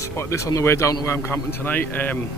spotted this on the way down to where I'm camping tonight. Um,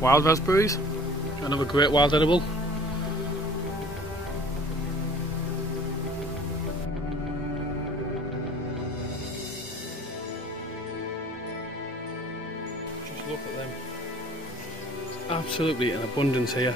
wild raspberries, another great wild edible. Just look at them. It's absolutely in abundance here.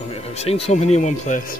I've seen so many in one place.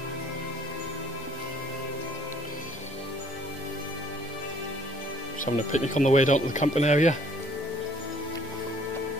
Having a picnic on the way down to the camping area.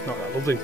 Not that lovely.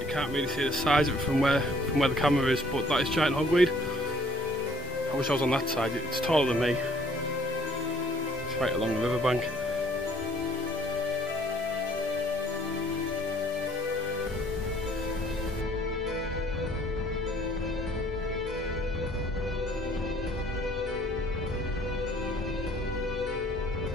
You can't really see the size of it from where from where the camera is, but that is giant hogweed. I wish I was on that side, it's taller than me. It's right along the riverbank.